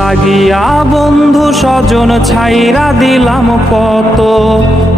লাগিয়া বন্ধু স্বজন ছাইরা দিলাম কত।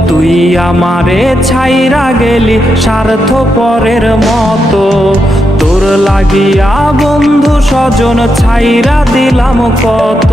তুই আমারে ছাইরা গেলি স্বার্থ পরের মতো। তোর লাগিয়া বন্ধু স্বজন ছাইরা দিলাম কত।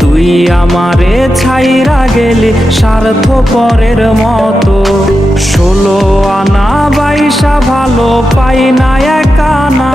তুই আমারে ছাইরা গেলি স্বার্থ পরের মতো। ষোলো আনা বাইসা ভালো পাই না একানা।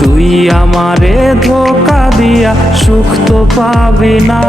তুই আমারে ধোকা সুখ তো পাবি না।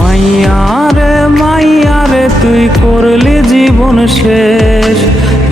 মাইয়ারে মাইয়ারে তুই করলি জীবন শেষ।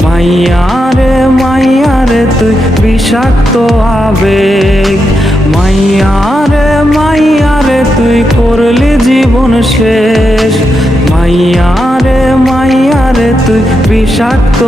মাইয়ারে মাইয়ারে তুই বিষাক্ত আবেগ। মাইয়ারে মাইয়ারে তুই করলি জীবন শেষ। মাইয়ারে মাইয়ারে তুই বিষাক্ত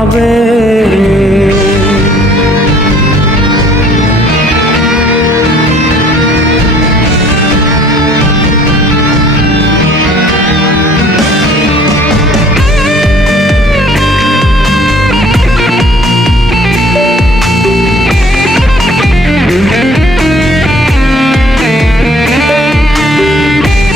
আবেগ।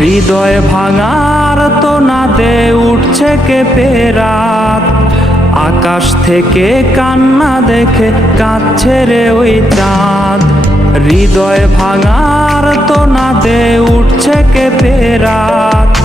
হৃদয় ভাঙার তো নাদে উঠছে কে পেরাত আকাশ থেকে কান্না দেখে কাঁদছে রে ওই চাঁদ। হৃদয় ভাঙার তো নাদে উঠছে কে পেরাত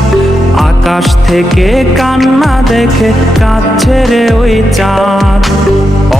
আকাশ থেকে কান্না দেখে কাঁদছে রে ওই চাঁদ।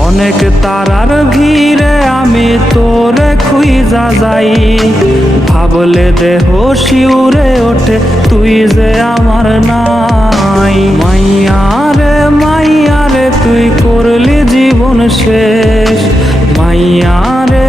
অনেক তারার ভিড়ে আমি তোরে খুইজা যাই। ভাবলে দেহ শিউরে ওঠে, তুই যে আমার নাই। মাইয়ারে মাইয়ারে তুই করলি জীবন শেষ। মাইয়ারে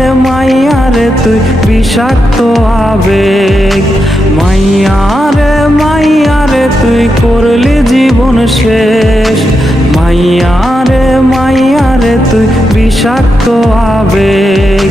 মাইয়ারে তুই বিষাক্ত আবেগ। মাইয়ারে মাইয়ারে তুই করলি জীবন শেষ। মাইয়ারে মাইয়ারে তুই বিষাক্ত আবেগ।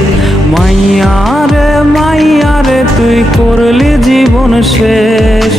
মাইয়ারে মাইয়ারে তুই করলি জীবন শেষ।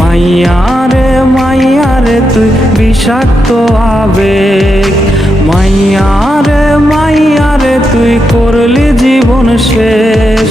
মাইয়ারে মাইয়ারে তুই বিষাক্ত আবেগ। মাইয়ারে শেষ।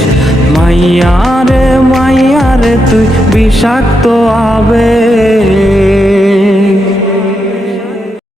মাইয়ারে মাইয়ারে তুই বিষাক্ত আবেগ।